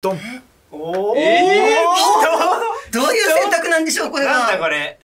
ドン。おえーどういう選択なんでしょうこれなんだはこれ。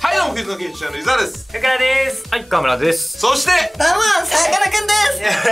はいどうもクイズの研究者の伊沢です。ふくらです。はい川村です。そしてどうもさかなクンで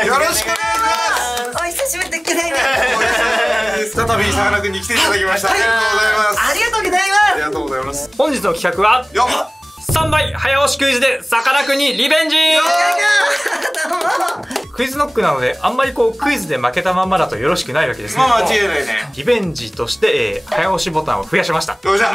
す。よろしくお願いします。お久しぶりでギュナイね再びさかなクンに来ていただきました、はいありがとうございますありがとうございますありがとうございます本日の企画はよっ3倍早押しクイズでさかなクンにリベンジどうもクイズノックなのであんまりこうクイズで負けたまんまだとよろしくないわけですね。まあ間違いないね。リベンジとして、えー早押しボタンを増やしました。よっしゃ。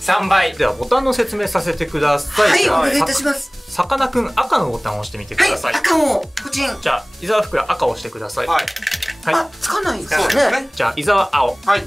三倍。ではボタンの説明させてください。はいお願いいたします。さかなクン赤のボタンを押してみてくはいださい、赤をポチン。じゃあ伊沢福ら赤を押してください。はい。はい。あつかないですそうですね。ねじゃあ伊沢青。はい。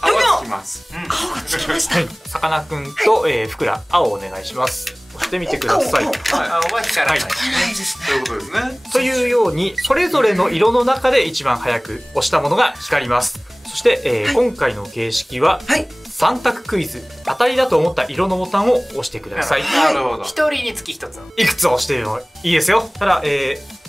泡つきます青がつきました。はい。さかなクンと、えー、福ら青をお願いします押してみてください。青青あお前からはい。ない。ですねということですね。というようにそれぞれの色の中で一番早く押したものが光ります。そして、えー今回の形式ははい。3択クイズ。当たりだと思った色のボタンを押してください。なるほど。一人につき一つ。いくつ押してもいいですよ。ただ、えー、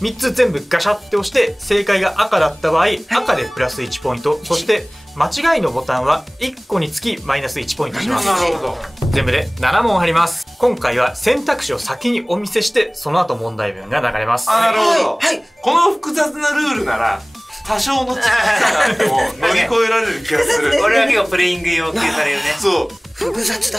3つ全部ガシャって押して正解が赤だった場合赤でプラス1ポイント。そして間違いのボタンは1個につきマイナス1ポイントします。なるほど。全部で7問あります。今回は選択肢を先にお見せしてその後問題文が流れます。あなるほど。はいはい。この複雑なルールなら多少の知識があっても乗り越えられる気がする。俺は結構プレイング要求されるね。そう。複雑だ。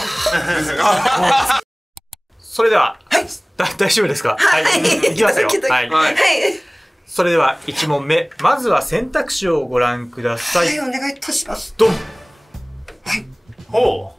それでは、はい。だ 大丈夫ですか？はい。い。きますよ。はい。はいそれでは1問目。まずは選択肢をご覧ください、はいお願いいたします。ドン。ほ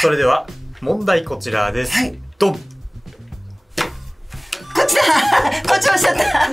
それでは問題こちらです、はい。ドン。こっちだ。こっち押しちゃった。はい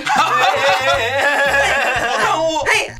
ボタンを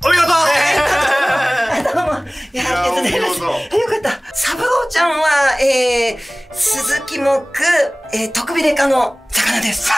お見事どうもいやありがとうございますよかったサブローちゃんはえー、スズキ目えー、トクビレ科の魚です。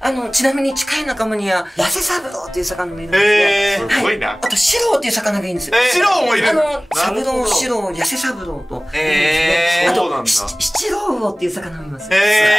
あのちなみに近い仲間には痩せサブローっていう魚もいるんですねえー。すごいな。あとシローっていう魚がいいんですよ。シロー。もいるあのサブローほどシロー痩せサブロー。とえあそうなんだ。とシチロウウオっていう魚もいます。え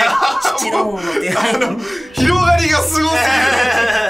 七ロウオっていう。ー広がりがすごすぎ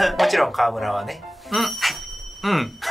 る。もちろん川村はね。うん。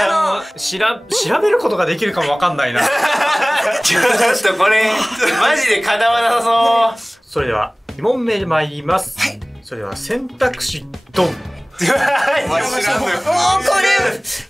あのしら調べることができるかもわかんないな。ちょっとこれマジでかなわなさそうそれでは2問目参ります、それでは選択肢ドン。これ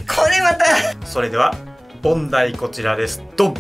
これまた。それでは問題こちらです。ドン。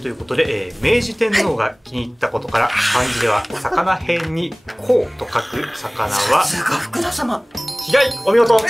ということで、えー明治天皇が気に入ったことから漢字では魚辺に「こう」と書く魚はさすが福田様被害お見事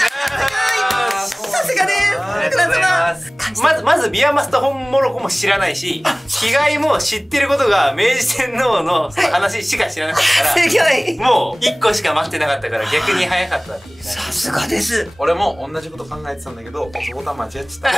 ありがとうございま様す。まずまずビアマスと本モロコも知らないし被害も知ってることが明治天皇の話しか知らなかったからすごい。もう1個しか待ってなかったから逆に早かった。っていうねさすがです。俺も同じこと考えてたんだけど押すボタン間違えちゃ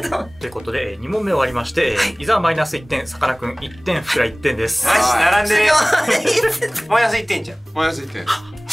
った。ということで、え2問目終わりまして、えー伊沢マイナス1点さかなクン1点ふくら1点です。マジ並んで マイナス1点じゃん。マイナス1点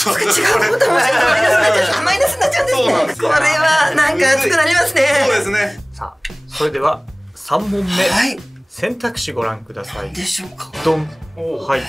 違うこともマイナスになっちゃうマイナスになっちゃうんですね。これはなんか熱くなりますねそうですね。さあそれでは3問目、はい。選択肢ご覧ください。でしょうか。ドン。はい。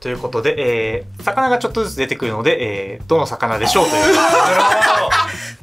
ということで、えー魚がちょっとずつ出てくるので、えーどの魚でしょうという。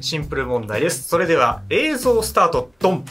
シンプル問題です。それでは映像スタート。ドン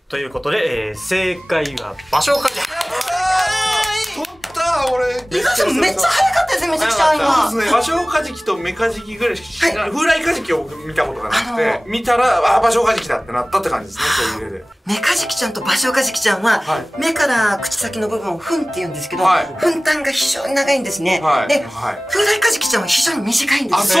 ということで、えー正解は場所をかじ取った俺。伊沢さんめっちゃ早かったですねめちゃくちゃ今。そうですね。芭蕉カジキとメカジキぐらいしか、はい。風来カジキを見たことがなくあて見たらあ芭蕉カジキだってなったって感じですねそういう例で。メカジキちゃんとバショウカジキちゃんは、は目から口先の部分をフンって言うんですけど、はい。フン端が非常に長いんですね、はい。ではい。風来カジキちゃんは非常に短いんですあそ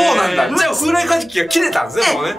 うなんだ。えーじゃあ風来カジキが切れたんですねもうね。で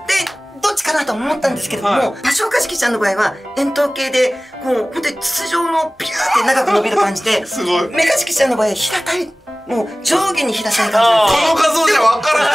ちかなと思ったんですけれども、はい。バショウカジキちゃんの場合は円筒形でこう本当に筒状のビューって長く伸びる感じで すごい。こメカジキちゃんの場合は平たいもう上下に平たい感じあなんですの画像じゃわからない。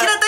平た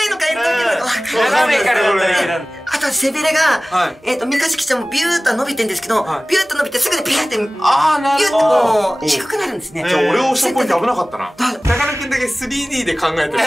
いのからないからあとは背びれが、はい。えっ、と、三日月ちゃんもビューッと伸びてんですけど、はい。ビューッと伸びてすぐにピューって、ビューッああなるとほど。こう、低くなるんですね。じゃあ俺を押したポイント危なかったな。だ高野くんだけ 3D で考えてる。この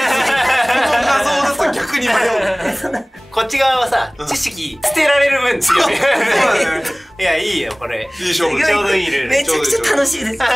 画像だと逆に迷う。こっち側はさ知識捨てられる分強い。いやいいよこれ。いい勝負。ちょうどいいルール。めちゃくちゃ楽しいです。ワ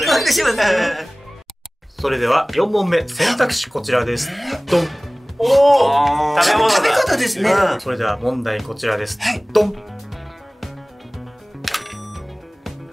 クワクします。それでは4問目選択肢こちらです。ドンおお食べ物だ食べ方ですね。うん。それでは問題こちらです。はい。ドン。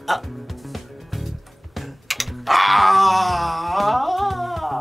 あ。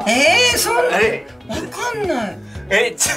ー。えー、そんな、わかんない。えち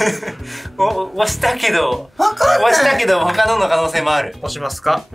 ょお押したけど。わかんない。押したけど他のの可能性もある。押しますか？わか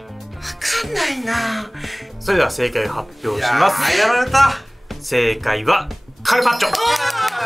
んないな。それでは正解を発表します。ー。やられた正解はカルパッチョ。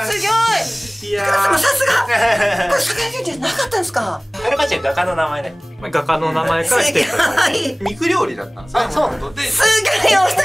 すごい。いやさすが。これカ世界中じゃなかったんですか。ルパッチョ画家の名前ねまあ画家の名前からす来ていた。だい。てごい。肉料理だったんですね。あそう。元々で。すごいお魚。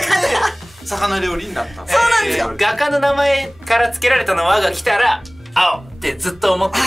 魚料理になったんですそうなんですよ。画家の名前から付けられたの和が来たら青ってずっと思ってて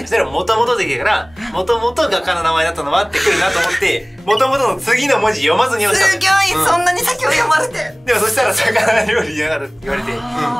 そしたらもともとできるからもともと画家の名前だったのはってくるなと思ってもともとの次の文字読まずに押すしたのごい、そんなに先を読まれて。でもそしたら魚料理嫌がるって言われて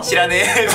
知らねえ。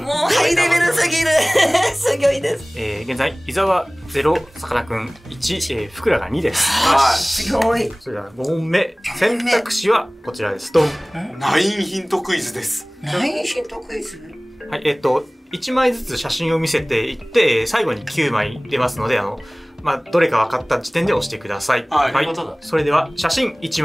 もうハイレベルすぎる。すごいです。えー現在伊沢0さかなクン1、えー、ふくらが2です。はすごい。それでは5問目。選択肢はこちらです。ドン。いナインヒントクイズです。何ヒントクイズ？はいえっ、と1枚ずつ写真を見せていってえー最後に9枚出ますのであのまあどれか分かった時点で押してください。はい。それでは写真1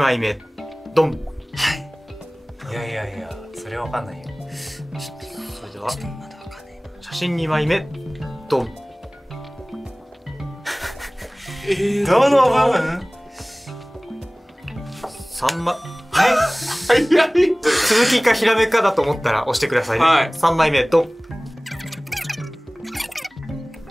枚目ドン。い。やいやいやそれはわかんないよ。それでは。写真2枚目ドン。えーどの部分3枚早い。続きかひらめかだと思ったら押してください。ね、はい。3枚目ドン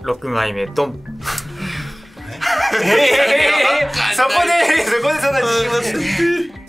6枚目ドンええそこでそこでそんな自信持って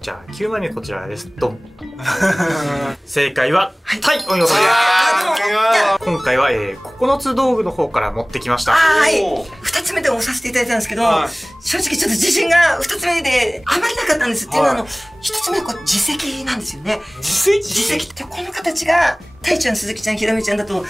じゃあ9枚目こちらですドン 正解ははい、お見事ですあ今回は、えー、9つ道具の方から持ってきましたはいおー。二つ目で押させていただいたんですけど、はい正直ちょっと自信が二つ目であまりなかったんです。っていうのは、あはの、一つ目はこう、自責なんですよね。実績自責ってこの形が、たいちゃん、鈴木ちゃん、ひらめちゃんだと、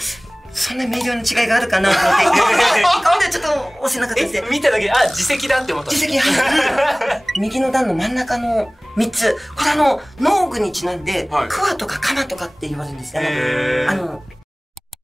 そんな明瞭な違いがあるかなと思って、今度はちょっと押せなかったで。す。見ただけであ自責だって思った。自責はい。右の段の真ん中の3つ。これあの農具にちなんで、はい。クワとかカマとかって言われるんです。ね、へー。あの。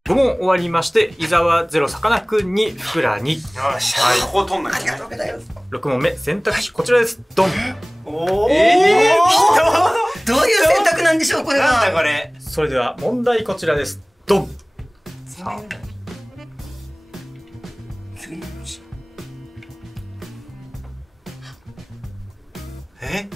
5問終わりまして伊沢0さかなクンにふくら2よっしゃはいここ取んない。ありがとうございます。6問目選択肢こちらです。ドン。おおえどういう選択なんでしょうこれなんだはこれ。それでは問題こちらです。ドンさ。あえ？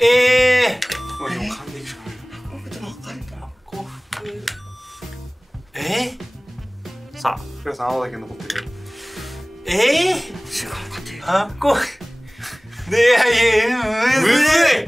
えもうでも噛んでいくしかないー、え？さあ。さん青だけ残ってるえすごい。ー、発酵でいやいやむず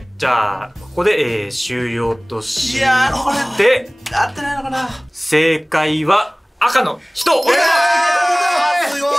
い。じゃあここで、えー終了としいやーこて合ってないのかな？正解は赤の人。おめでとうす。ごい。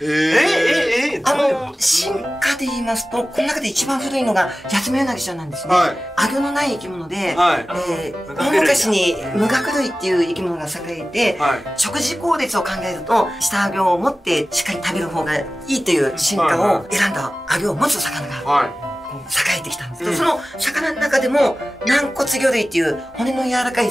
ええええあの進化で言いますとこの中で一番古いのがヤツメウナギちゃんなんですね、はい。アギョのない生き物で、はい。えー大昔に無学類っていう生き物が栄えて、はい。食事効率を考えると下アギョを持ってしっかり食べる方がいいという進化を選んだアギョを持つ魚がは栄えてきたんですけど、うん。その魚の中でも軟骨魚類っていう骨の柔らかい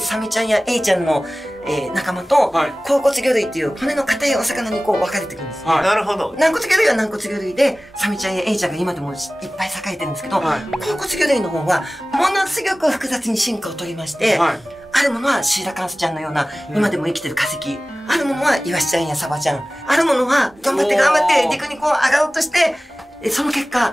サメちゃんやエイちゃんの、えー仲間と、はい。甲骨魚類っていう骨の硬いお魚にこう分かれていくんですいはい。なるほど。軟骨魚類は軟骨魚類でサメちゃんやエイちゃんが今でもいっぱい栄えてるんですけど、はい。甲骨魚類の方はものすごく複雑に進化を遂げまして、はい。あるものはシーラカンスちゃんのような今でも生きてる化石、あるものはイワシちゃんやサバちゃん。あるものは頑張って頑張って陸にこう上がろうとしてえその結果、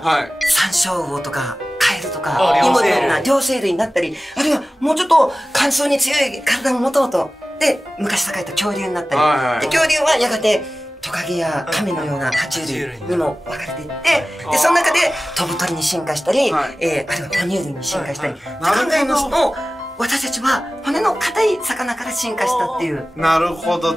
はい。サンショウウオとかカエルとあか両生類。イモのような両生類になったりあるいはもうちょっと乾燥に強い体を持とうとで昔栄えた恐竜になったり、はいはいで恐竜はやがてトカゲやカメのような爬虫類にも分かれていってでその中で飛ぶ鳥に進化したり、はい。えーあるいは哺乳類に進化したり、はい。はい考えますと私たちは骨の硬い魚から進化したっていう。なるほど。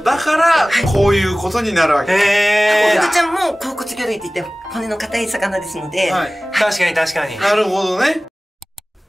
だからこういうことになるわけへオルグちゃんも甲骨魚類って言って骨の硬い魚ですので、はい。確かに確かに。なるほどね。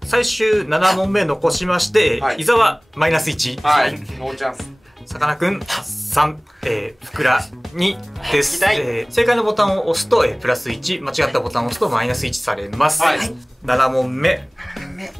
最終7問目残しまして、はい。伊沢マイナス1、はい。ノーチャンス。さかなクン3、えー、ふくら2です、えー正解のボタンを押すと、えープラス1間違ったボタンを押すとマイナス1されます、はい。7問目。目。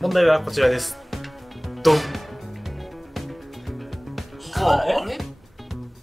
問題はこちらですドン。あれ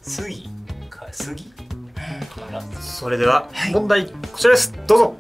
杉か杉かなそれでは問題こちらです。どうぞ。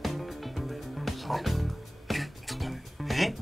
え？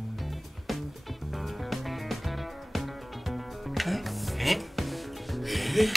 え？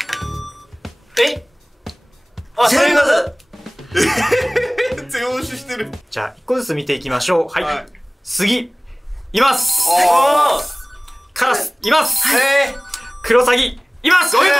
え？あそういうこと全押ししてる。じゃあ1個ずつ見ていきましょう。はい、はい。杉います。おーカラスいます、えクロサギいます。お見事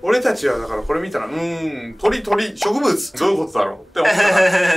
俺たちはだからこれ見たらうーん鳥鳥植物。どういうことだろう。って思った。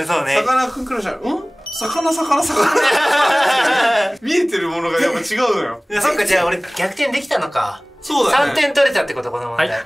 そうね。さかなクンクラしたらうん？魚魚魚。見えてるものがやっぱ違うのよ。いやそっかじゃあ俺逆転できたのか。3そうだね。点取れたってことこの問題、はい。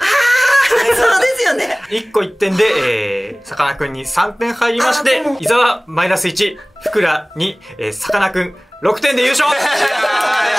そうですよね。1個1点で、えー、さかなクンに3点入りまして伊沢マイナス1ふくら2、えー、さかなクン6点で優勝。あ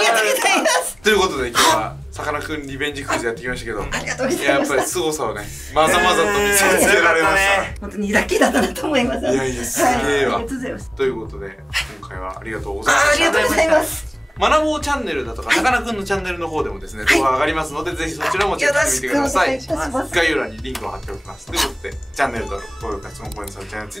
りがとうございます。ということで今日はさかなクンリベンジクイズやってきましたけどありがとうございやっましたぱり凄さをねまざまざと見せつけられました、ね本当にラッキーだったなと思いますいやいやすげえわ。はいありがとうございます。ということで今回はありがとうございあました。ありがとうございます学ぼうチャンネルだとかさかなクンのチャンネルの方でもですね動画上がりますのでぜひそちらもチェックしてみてください。よろしくお願いいたします。概要欄にリンクを貼っておきます。とい。うことでチャンネル登録高評価質問コメントチャンネルツイ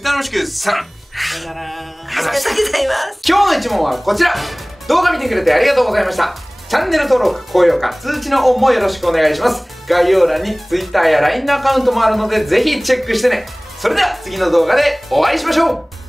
ッターよろしくさんありがとうございます。今日の一問はこちら。動画見てくれてありがとうございました。チャンネル登録高評価通知のオンもよろしくお願いします。概要欄に Twitter や LINE のアカウントもあるのでぜひチェックしてね。それでは次の動画でお会いしましょう